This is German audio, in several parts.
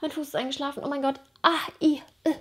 mein Fuß ist eingeschlafen. Oh mein Gott. Ah, i. Äh.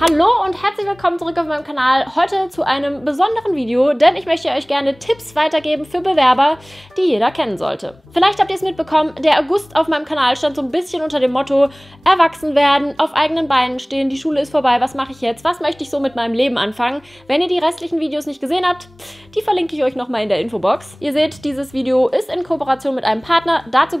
Hallo und herzlich willkommen zurück auf meinem Kanal. Heute zu einem besonderen Video, denn ich möchte euch gerne Tipps weitergeben für Bewerber, die jeder kennen sollte. Vielleicht habt ihr es mitbekommen, der August auf meinem Kanal stand so ein bisschen unter dem Motto Erwachsen werden, auf eigenen Beinen stehen, die Schule ist vorbei, was mache ich jetzt, was möchte ich so mit meinem Leben anfangen. Wenn ihr die restlichen Videos nicht gesehen habt, die verlinke ich euch nochmal in der Infobox. Ihr seht, dieses Video ist in Kooperation mit einem Partner, dazu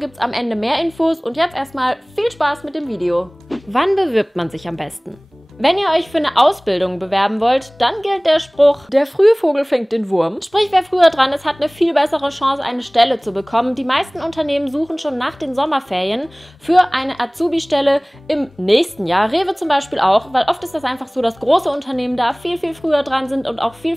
gibt es am Ende mehr Infos und jetzt erstmal viel Spaß mit dem Video. Wann bewirbt man sich am besten? Wenn ihr euch für eine Ausbildung bewerben wollt, dann gilt der Spruch, der frühe Vogel fängt den Wurm. Sprich, wer früher dran ist, hat eine viel bessere Chance, eine Stelle zu bekommen. Die meisten Unternehmen suchen schon nach den Sommerferien für eine Azubi-Stelle im nächsten Jahr. Rewe zum Beispiel auch, weil oft ist das einfach so, dass große Unternehmen da viel, viel früher dran sind und auch viel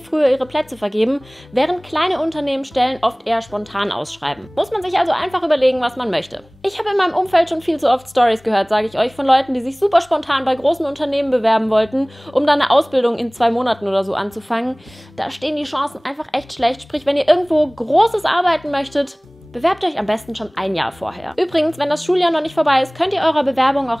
früher ihre Plätze vergeben, während kleine Unternehmen Stellen oft eher spontan ausschreiben. Muss man sich also einfach überlegen, was man möchte. Ich habe in meinem Umfeld schon viel zu oft Stories gehört, sage ich euch, von Leuten, die sich super spontan bei großen Unternehmen bewerben bewerben wollten, um dann eine Ausbildung in zwei Monaten oder so anzufangen, da stehen die Chancen einfach echt schlecht. Sprich, wenn ihr irgendwo Großes arbeiten möchtet, Bewerbt euch am besten schon ein Jahr vorher. Übrigens, wenn das Schuljahr noch nicht vorbei ist, könnt ihr eurer Bewerbung auch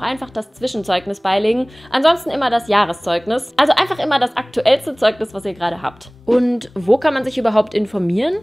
einfach das Zwischenzeugnis beilegen. Ansonsten immer das Jahreszeugnis. Also einfach immer das aktuellste Zeugnis, was ihr gerade habt. Und wo kann man sich überhaupt informieren?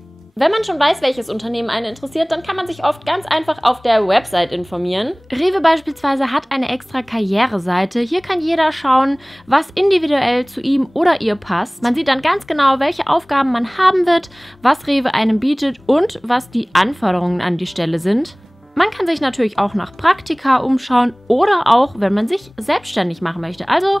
Wenn man schon weiß, welches Unternehmen einen interessiert, dann kann man sich oft ganz einfach auf der Website informieren. Rewe beispielsweise hat eine extra Karriereseite. Hier kann jeder schauen, was individuell zu ihm oder ihr passt. Man sieht dann ganz genau, welche Aufgaben man haben wird, was Rewe einem bietet und was die Anforderungen an die Stelle sind. Man kann sich natürlich auch nach Praktika umschauen oder auch, wenn man sich selbstständig machen möchte. Also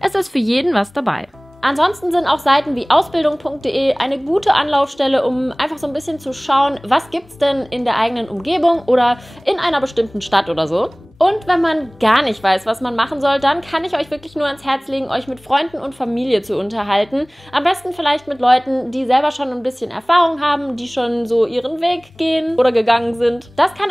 es ist für jeden was dabei. Ansonsten sind auch Seiten wie ausbildung.de eine gute Anlaufstelle, um einfach so ein bisschen zu schauen, was gibt es denn in der eigenen Umgebung oder in einer bestimmten Stadt oder so. Und wenn man gar nicht weiß, was man machen soll, dann kann ich euch wirklich nur ans Herz legen, euch mit Freunden und Familie zu unterhalten. Am besten vielleicht mit Leuten, die selber schon ein bisschen Erfahrung haben, die schon so ihren Weg gehen oder gegangen sind. Das kann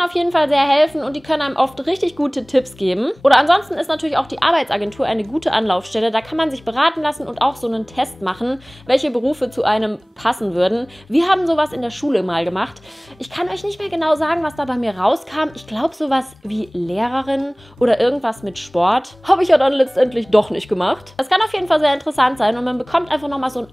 auf jeden Fall sehr helfen und die können einem oft richtig gute Tipps geben. Oder ansonsten ist natürlich auch die Arbeitsagentur eine gute Anlaufstelle. Da kann man sich beraten lassen und auch so einen Test machen, welche Berufe zu einem passen würden. Wir haben sowas in der Schule mal gemacht. Ich kann euch nicht mehr genau sagen, was da bei mir rauskam. Ich glaube sowas wie Lehrer Lehrerin oder irgendwas mit Sport. Habe ich ja dann letztendlich doch nicht gemacht. Das kann auf jeden Fall sehr interessant sein und man bekommt einfach nochmal so einen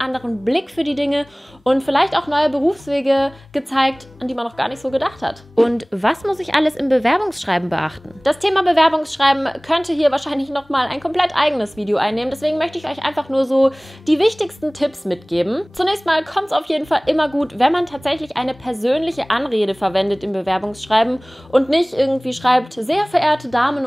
anderen Blick für die Dinge und vielleicht auch neue Berufswege gezeigt, an die man noch gar nicht so gedacht hat. Und was muss ich alles im Bewerbungsschreiben beachten? Das Thema Bewerbungsschreiben könnte hier wahrscheinlich nochmal ein komplett eigenes Video einnehmen. Deswegen möchte ich euch einfach nur so die wichtigsten Tipps mitgeben. Zunächst mal kommt es auf jeden Fall immer gut, wenn man tatsächlich eine persönliche Anrede verwendet im Bewerbungsschreiben und nicht irgendwie schreibt, sehr verehrte verehrte Damen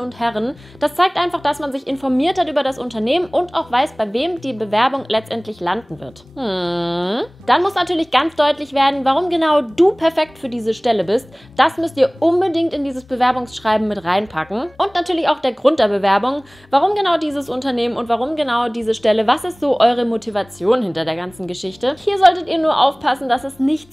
und Herren. Das zeigt einfach, dass man sich informiert hat über das Unternehmen und auch weiß, bei wem die Bewerbung letztendlich landen wird. Hm. Dann muss natürlich ganz deutlich werden, warum genau du perfekt für diese Stelle bist. Das müsst ihr unbedingt in dieses Bewerbungsschreiben mit reinpacken. Und natürlich auch der Grund der Bewerbung. Warum genau dieses Unternehmen und warum genau diese Stelle? Was ist so eure Motivation hinter der ganzen Geschichte? Hier solltet ihr nur aufpassen, dass es nicht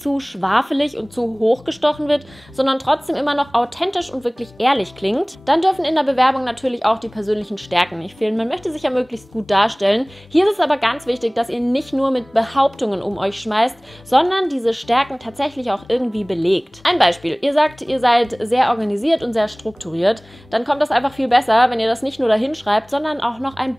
zu schwafelig und zu hochgestochen wird, sondern trotzdem immer noch authentisch und wirklich ehrlich klingt. Dann dürfen in der Bewerbung natürlich auch die persönlichen Stärken nicht fehlen. Man möchte sich ja möglichst gut darstellen. Hier ist es aber ganz wichtig, dass ihr nicht nur mit Behauptungen um euch schmeißt, sondern diese Stärken tatsächlich auch irgendwie belegt. Ein Beispiel. Ihr sagt, ihr seid sehr organisiert und sehr strukturiert. Dann kommt das einfach viel besser, wenn ihr das nicht nur dahin schreibt, sondern auch noch ein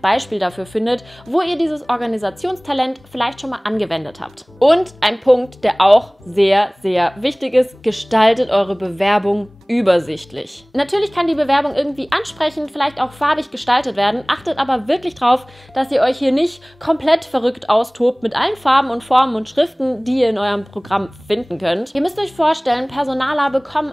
Beispiel dafür findet, wo ihr dieses Organisationstalent vielleicht schon mal angewendet habt. Und ein Punkt, der auch sehr, sehr wichtig ist, gestaltet eure Bewerbung übersichtlich. Natürlich kann die Bewerbung irgendwie ansprechend, vielleicht auch farbig gestaltet werden. Achtet aber wirklich drauf, dass ihr euch hier nicht komplett verrückt austobt mit allen Farben und Formen und Schriften, die ihr in eurem Programm finden könnt. Ihr müsst euch vorstellen, Personaler bekommen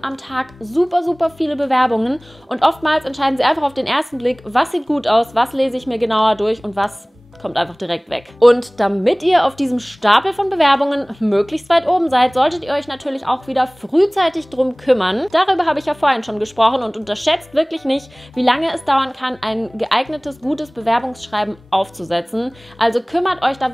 am Tag super, super viele Bewerbungen und oftmals entscheiden sie einfach auf den ersten Blick, was sieht gut aus, was lese ich mir genauer durch und was kommt einfach direkt weg. Und damit ihr auf diesem Stapel von Bewerbungen möglichst weit oben seid, solltet ihr euch natürlich auch wieder frühzeitig drum kümmern. Darüber habe ich ja vorhin schon gesprochen und unterschätzt wirklich nicht, wie lange es dauern kann, ein geeignetes, gutes Bewerbungsschreiben aufzusetzen. Also kümmert euch da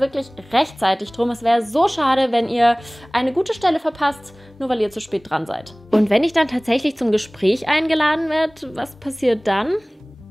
wirklich rechtzeitig drum. Es wäre so schade, wenn ihr eine gute Stelle verpasst, nur weil ihr zu spät dran seid. Und wenn ich dann tatsächlich zum Gespräch eingeladen werde, was passiert dann?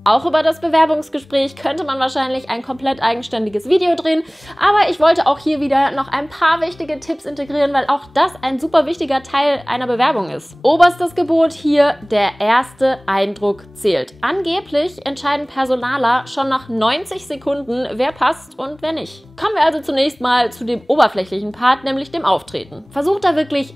Auch über das Bewerbungsgespräch könnte man wahrscheinlich ein komplett eigenständiges Video drehen, aber ich wollte auch hier wieder noch ein paar wichtige Tipps integrieren, weil auch das ein super wichtiger Teil einer Bewerbung ist. Oberstes Gebot hier, der erste Eindruck zählt. Angeblich entscheiden Personaler schon nach 90 Sekunden, wer passt und wer nicht. Kommen wir also zunächst mal zu dem oberflächlichen Part, nämlich dem Auftreten. Versucht da wirklich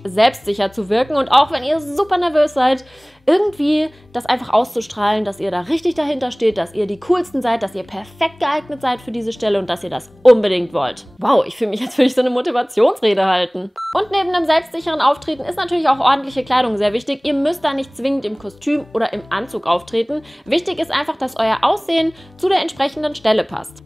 selbstsicher zu wirken und auch wenn ihr super nervös seid, irgendwie das einfach auszustrahlen, dass ihr da richtig dahinter steht, dass ihr die coolsten seid, dass ihr perfekt geeignet seid für diese Stelle und dass ihr das unbedingt wollt. Wow, ich fühle mich, als würde ich so eine Motivationsrede halten. Und neben einem selbstsicheren Auftreten ist natürlich auch ordentliche Kleidung sehr wichtig. Ihr müsst da nicht zwingend im Kostüm oder im Anzug auftreten. Wichtig ist einfach, dass euer Aussehen zu der entsprechenden Stelle passt.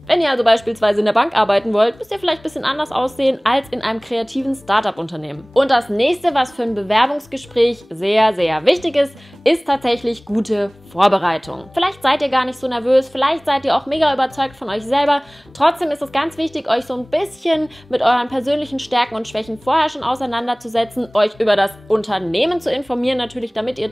Wenn ihr also beispielsweise in der Bank arbeiten wollt, müsst ihr vielleicht ein bisschen anders aussehen als in einem kreativen Startup-Unternehmen. Und das nächste, was für ein Bewerbungsgespräch sehr, sehr wichtig ist, ist tatsächlich gute Vorbereitung. Vielleicht seid ihr gar nicht so nervös, vielleicht seid ihr auch mega überzeugt von euch selber. Trotzdem ist es ganz wichtig, euch so ein bisschen mit euren persönlichen Stärken und Schwächen vorher schon auseinanderzusetzen, euch über das Unternehmen zu informieren, natürlich, damit ihr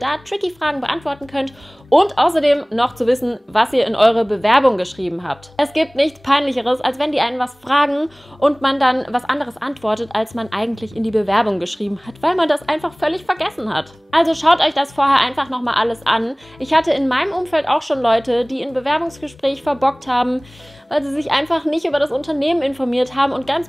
da tricky Fragen beantworten könnt und außerdem noch zu wissen, was ihr in eure Bewerbung geschrieben habt. Es gibt nichts Peinlicheres, als wenn die einen was fragen und man dann was anderes antwortet, als man eigentlich in die Bewerbung geschrieben hat, weil man das einfach völlig vergessen hat. Also schaut euch das vorher einfach nochmal alles an. Ich hatte in meinem Umfeld auch schon Leute, die ein Bewerbungsgespräch verbockt haben, weil sie sich einfach nicht über das Unternehmen informiert haben und ganz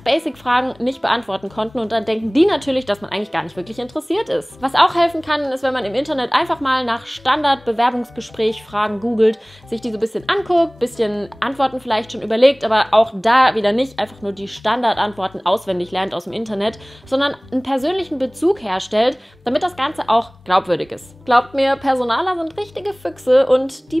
basic Fragen nicht beantworten konnten. Und dann denken die natürlich, dass man eigentlich gar nicht wirklich interessiert ist. Was auch helfen kann, ist, wenn man im Internet einfach mal nach Standard-Bewerbungsgespräch-Fragen googelt, sich die so ein bisschen anguckt, bisschen Antworten vielleicht schon überlegt, aber auch da wieder nicht einfach nur die Standardantworten auswendig lernt aus dem Internet, sondern einen persönlichen Bezug herstellt, damit das Ganze auch glaubwürdig ist. Glaubt mir, Personaler sind richtige Füchse und die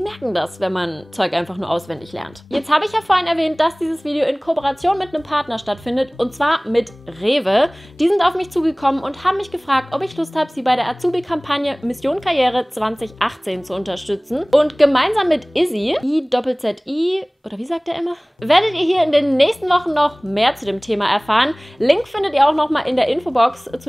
merken das, wenn man Zeug einfach nur auswendig lernt. Jetzt habe ich ja vorhin erwähnt, dass dieses Video in Kooperation mit einem Partner stattfindet und zwar mit Rewe. Die sind auf mich zugekommen und haben mich gefragt, ob ich Lust habe, sie bei der Azubi-Kampagne Mission Karriere 2018 zu unterstützen. Und gemeinsam mit Izzy, I-Z-Z-I, oder wie sagt er immer, werdet ihr hier in den nächsten Wochen noch mehr zu dem Thema erfahren. Link findet ihr auch nochmal in der Infobox zu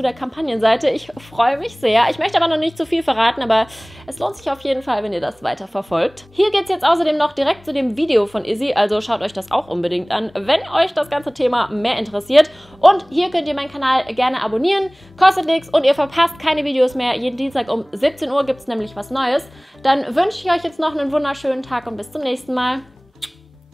der Kampagnenseite. Ich freue mich sehr. Ich möchte aber noch nicht zu viel verraten, aber es lohnt sich auf jeden Fall, wenn ihr das weiter verfolgt. Hier geht es jetzt außerdem noch direkt zu dem Video von Izzy, also schaut euch das auch unbedingt an, wenn euch das ganze Thema mehr interessiert. Und hier könnt ihr meinen Kanal gerne abonnieren, kostet nichts und ihr verpasst keine Videos mehr. Jeden Dienstag um 17 Uhr gibt es nämlich was Neues. Dann wünsche ich euch jetzt noch einen wunderschönen Tag und bis zum nächsten Mal.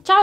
Ciao!